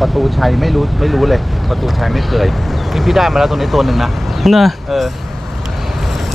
ประตูชัยไม่รู้ไม่รู้เลย ประตูชัยไม่เคยนี่พี่ได้มาแล้วตรงนี้ตัวหนึ่งนะเนอะเออ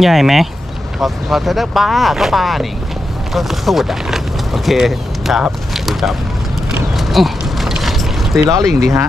ใหญ่ไหมพอพอเธอได้ป้าก็ป้าหนิก็สูตรอะ โอเคครับดีครับอื้อตีล้อลิงดีฮะ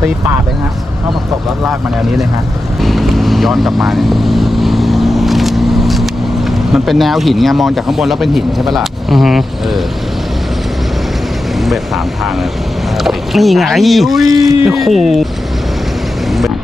ตีปาดเลยฮะเข้ามาตกแล้วลากมาแนวนี้เลยฮะย้อนกลับมาเนี่ยมันเป็นแนวหินไงมองจากข้างบนแล้วเป็นหินใช่ปะล่ะอือฮึเออ เบ็ดสามทางเลยติดนี่ไงอุ้ยโอ้โหเบ็ด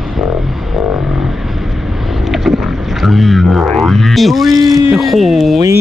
อุ้ยโอ้โห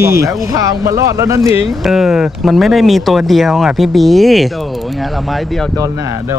บอกแล้วกูพามึงมารอดแล้วนั่นหนิงเออ มันไม่ได้มีตัวเดียวอะพี่บีโดไงละไม้เดียวโดนน่ะโด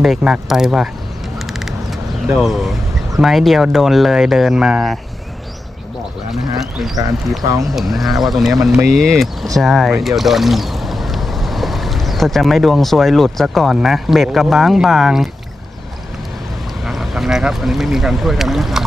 เบรกหนักไปว่ะโดไม้เดียวโดนเลยเดินมาบอกแล้วนะฮะเป็นการชี้เป้าของผมนะฮะว่าตรงเนี้ยมันมีใช่ไม้เดียวโดน ถ้าจะไม่ดวงซวยหลุดซะก่อนนะ เบ็ดกระบางบางอ่าทำไงครับอันนี้ไม่มีการช่วยกันนะครับ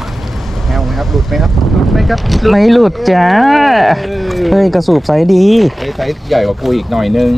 แฮวไหมครับหลุดไหมครับหลุดไหมครับไม่หลุดจ้าเอเฮ้ยกระสูบไซส์ดีเฮ้ยไซส์ใหญ่กว่ากูอีกหน่อยนึง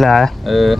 เหรอ เออ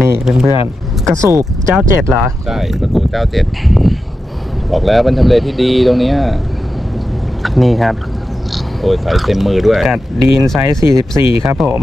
นี่เพื่อนๆ กระสูบเจ้าเจ็ดเหรอ ใช่ประตูเจ้าเจ็ดบอกแล้วเป็นทำเลที่ดีตรงเนี้ยนี่ครับ โอ้ยใส่เต็มมือด้วย กัดดีนไซส์44 ครับผม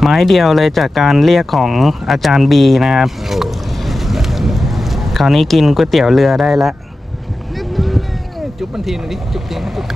ไม้เดียวเลยจากการเรียกของอาจารย์บีนะครับ โอ้คราวนี้กินก๋วยเตี๋ยวเรือได้ละจุ๊บมันทีนึงดิ จุ๊บทีนึงจุ๊บ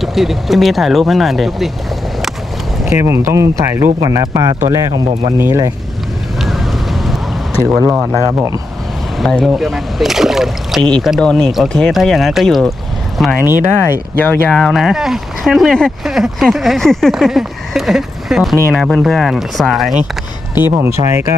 จุ๊บทีดิจุ๊พี่บบีถ่ายรูปให้หน่อยเด็กจุ๊บดิโอเคผมต้องถ่ายรูปก่อนนะปลาตัวแรกของผมวันนี้เลย ถือว่ารอดแล้วครับผมไปลูก เจอไหมตีโดนตีอีกก็โดนอีก โอเค ถ้าอย่างนั้นก็อยู่หมายนี้ได้ ยาวๆนะ นี่นะเพื่อนๆ สายที่ผมใช้ก็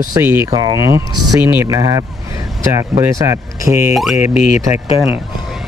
0.4 ของ c n i t นะครับ จากบริษัท KAB t a g g e r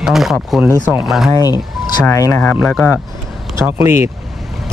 ต้องขอบคุณที่ส่งมาให้ใช้นะครับ แล้วก็ช็อกลีด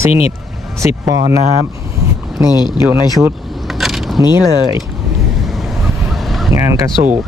c n i t 10 ปอนด์นะครับ นี่อยู่ในชุดนี้เลย งานกระสูบ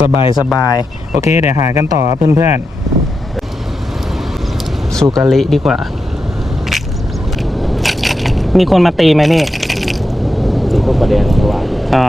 สบายสบายโอเค เดี๋ยวหากันต่อครับเพื่อนๆสุกาลิดีกว่า มีคนมาตีไหมนี่ตีพวกประเด็นสว่างอ๋อ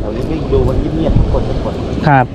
แถวนี้วิ่งดูมันเงียบๆคนทุกคนครับ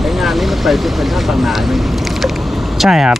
ไองานนี้มันใส่ชุดเป็นท่าต่างนานไหมใช่ครับ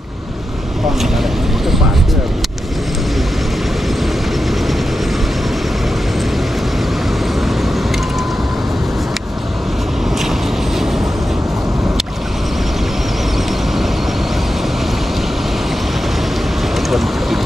ต้องอะไรจะฝากเสื้อ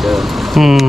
เดิมอืม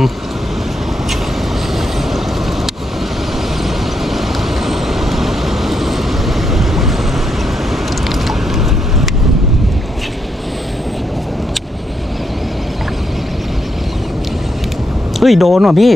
เฮ้ย โดนว่ะพี่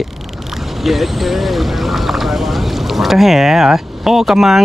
เย้เจ้แม่ล่าอะไรวะกระแหเหรอ โอ้กระมัง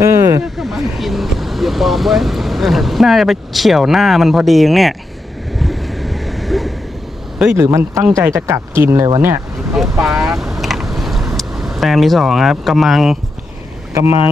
เออก็มันกินเหยื่อปลอมเว้ย น่าจะไปเฉี่ยวหน้ามันพอดีเนี่ย เฮ้ยหรือมันตั้งใจจะกัดกินเลยวะเนี่ยเอาปลาแตนมีสองครับกำมังกำมัง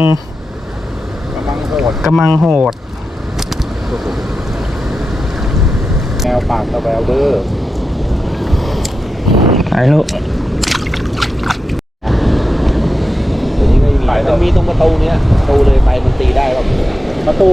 กำลังโหดกำมังโหดแนวปากตะแววเด้อไอ้ลูกเดี๋ยวนี้ไม่มีมันมีตรงประตูเนี้ยประตูเลยไปมันตีได้ครับประตู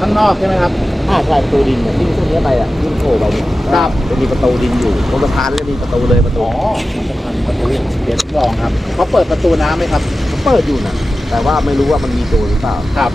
ข้างนอกใช่ไหมครับ อ่าใช่ประตูดินเนี่ยที่ช่วงนี้ไปอะที่โผล่ไปเนี่ยครับจะมีประตูดินอยู่บนสะพานจะมีประตูเลยประตูอ๋อสะพานประตูเดี๋ยวลองครับเขาเปิดประตูน้ำไหมครับเขาเปิดอยู่นะแต่ว่าไม่รู้ว่ามันมีตัวหรือเปล่าครับ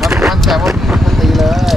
ครับมั่นใจว่ามันตีเลย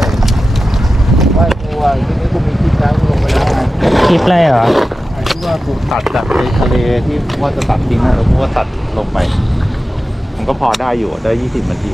ว่าตัวที่นี้กูมีคลิปแล้วลงไปแล้วไงคลิปอะไรเหรอไอ้ที่ว่ากูตัดจากในทะเลที่ว่าจะตัดทิ้งนะแล้วกูก็ตัดลงไป มันก็พอได้อยู่ได้ยี่สิบนาที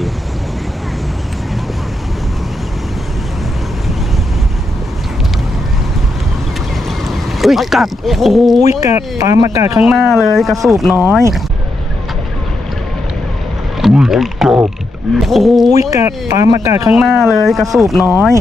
เอ้ยกัดโอ้โหกัดตามมากัดข้างหน้าเลยกระสูบน้อยโอ้โหกัดตามมากัดข้างหน้าเลยกระสูบน้อย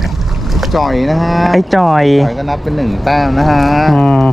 จ่อยนะฮะไอ้จอยจ่อยก็นับเป็นหนึ่งแต้มนะฮะอืม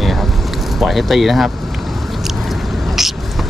นี่ครับปล่อยให้ตีนะครับ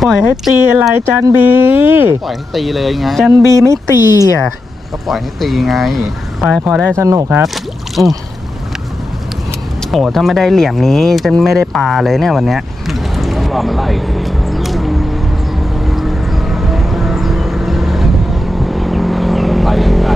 ปล่อยให้ตีอะไรจันบี ปล่อยให้ตีเลยไงจันบีไม่ตีอะก็ปล่อยให้ตีไง ไปพอได้สนุกครับ อืม โอ้ถ้าไม่ได้เหลี่ยมนี้จะไม่ได้ปลาเลยเนี่ยวันเนี้ยต้องรอมันไล่ไปไกล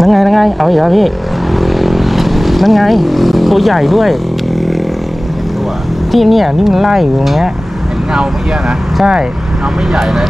นั่นไงนั่นไง เอาอีกแล้วพี่นั่นไง ตัวใหญ่ด้วย ตัวที่เนี่ยนี่มันไล่อยู่อย่างเงี้ย เห็นเงาเมื่อกี้นะ ใช่ เงาไม่ใหญ่เลย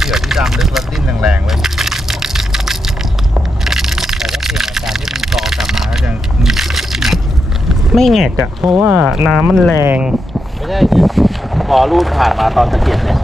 เหยื่อที่ดำลึกแล้วดิ้นแรงๆไว้ยแต่ก็เสี่ยงกับการที่มันกอกลับมาแล้วจะหนีบ ไม่แงกอะเพราะว่าน้ำมันแรง ไม่ใช่พอรูดผ่านมาตอนตะเกียบเนี่ย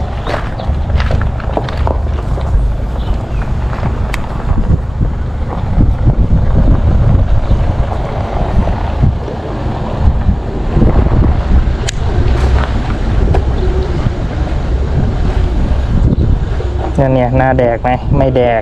เนี่ยเนี่ยหน้าแดกไหมไม่แดก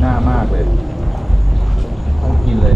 หน้ามากเลย ต้องกินเลย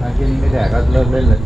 ถ้ากินไม่แดกก็ เลิกเล่นเลย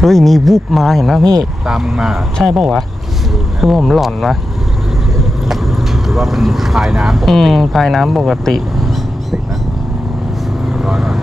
เฮ้ย มีวุบมาเห็นไหมพี่ ตามมึงมาใช่ปะวะไม่รู้คือผมหลอนวะหรือว่าเป็นพายน้ำปกอืติมภายน้ำปกติติดนะร้อยหน่อย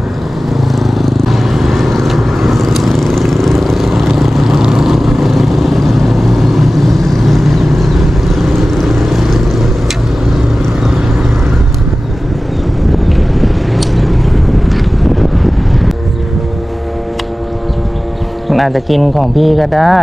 อาจจะกินของพี่ก็ได้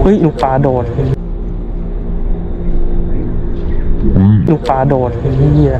เฮ้ยลูกปลาโดดลูกปลาโดดเฮีย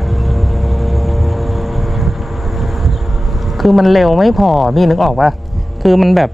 คือมันเร็วไม่พอพี่นึกออกปะคือมันแบบ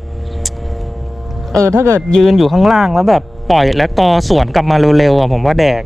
เออ ถ้าเกิดยืนอยู่ข้างล่างแล้วแบบปล่อยและกอสวนกลับมาเร็วๆอะผมว่าแดก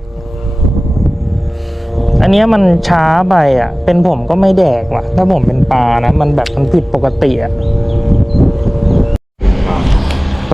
อันเนี้ยมันช้าไปอะ เป็นผมก็ไม่แดกว่ะ ถ้าผมเป็นปลานะ มันแบบมันผิดปกติอะประ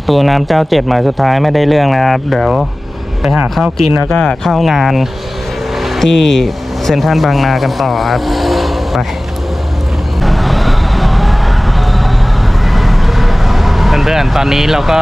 ตูน้ำเจ้าเจ็ดหมายสุดท้ายไม่ได้เรื่องนะครับ เดี๋ยวไปหาข้าวกินแล้วก็เข้างานที่เซ็นทรัลบางนากันต่อครับ ไปเพื่อนๆตอนนี้เราก็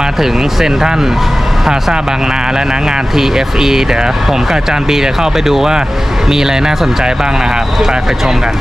มาถึงเซ็นทรัลพาซาบางนาแล้วนะงาน TFE เดี๋ยวผมกับอาจารย์บีจะเข้าไปดูว่ามีอะไรน่าสนใจบ้างนะครับ ไปไปชมกัน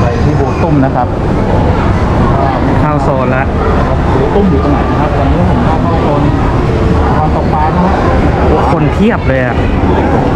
ไปที่บูตุ้มนะครับ เข้าโซ นแล้วบูตุ้มอยู่ตรงไหนนะครับตอนนี้ผมเข้าเข้าโซนตอนตกปลานะฮะคนเทียบเลยอะ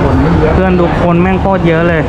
คนไม่เยอะเพื่อนดูคนแม่งโคตรเยอะเลย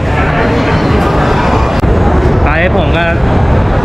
ไปผมก็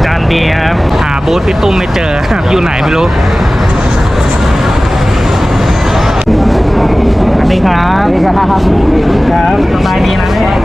จานบีครับ หาบูธพี่ตุ้มไม่เจอ อยู่ไหนไม่รู้สวัสดีครับสวัสดีครับ ครับสบายดีนะแม่เ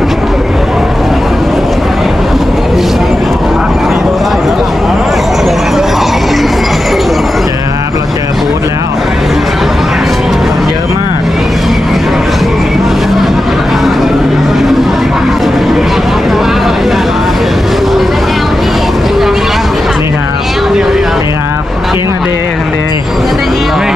จ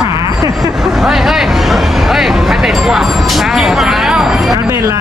หาเฮ้ยเฮ้ยเฮ้ยใครเตะกูอะใช่มาแล้วคันเป็นไร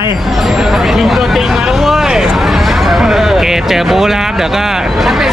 ยิงตัวจริงมาแล้วเว้ยโอเคเจอบูธแล้วครับเดี๋ยวก็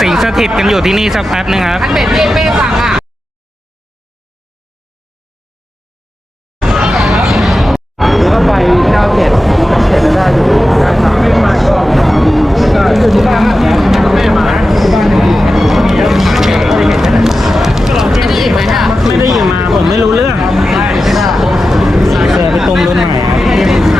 สิงสถิตกันอยู่ที่นี่สักแป๊บนึงครับท่านเบ็ดเรียกเป้สั่งอะ